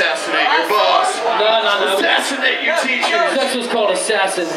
assassinate your boss. No, no, no. Assassinate your teachers. That's what's called assassin.